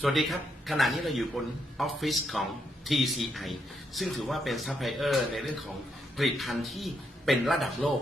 สวัสดีครับ ขณะนี้เราอยู่บนออฟฟิศของ TCI ซึ่งถือว่าเป็นซัพพลายเออร์ในเรื่องของผลิตภัณฑ์ที่เป็นระดับโลก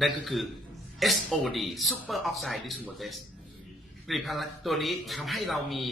นั่นก็คือ SOD Super Oxide Dismutase ผลิตภัณฑ์ตัวนี้ทำให้เรามี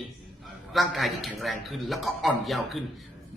ร่างกายที่แข็งแรงขึ้น แล้วก็อ่อนเยาว์ขึ้น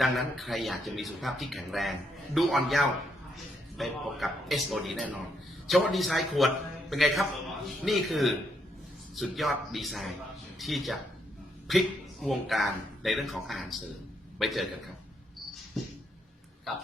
ดังนั้นใครอยากจะมีสุขภาพที่แข็งแรง ดูอ่อนเยาว์ไปพบกับ SOD แน่นอนเฉพาะดีไซน์ขวดเป็นไงครับ นี่คือสุดยอดดีไซน์ที่จะ พลิกวงการในเรื่องของอาหารเสริมไปเจอกันครับ ครับ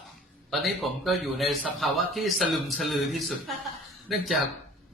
ตอนนี้ผมก็อยู่ในสภาวะที่สลึมสลือที่สุด เนื่องจาก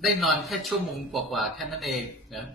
ได้นอนแค่ชั่วโมงกว่าๆแค่นั้นเองนะ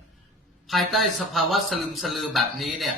ภายใต้สภาวะสลึมสลือแบบนี้เนี่ย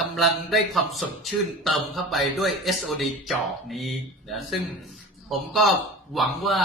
กำลังได้ความสดชื่นเติมเข้าไปด้วย SOD จอกนี้นะซึ่งผมก็หวังว่า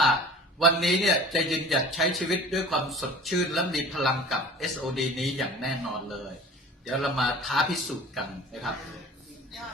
วันนี้เนี่ยจะยืนหยัดใช้ชีวิตด้วยความสดชื่นและมีพลังกับ SOD นี้อย่างแน่นอนเลยเดี๋ยวเรามาท้าพิสูจน์กันนะครับ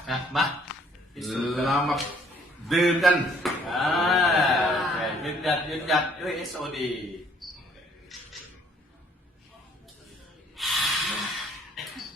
นะมาพิสูจน์กันเรามาดื่มกันอ่าโอเคยืนหยัดยืนหยัดด้วย SOD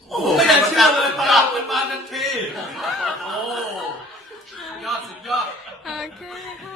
โอ้โหไม่น่าเชื่อเลยพลังมันมาทันทีโอ้สุดยอดสุดยอดโอเคค่ะ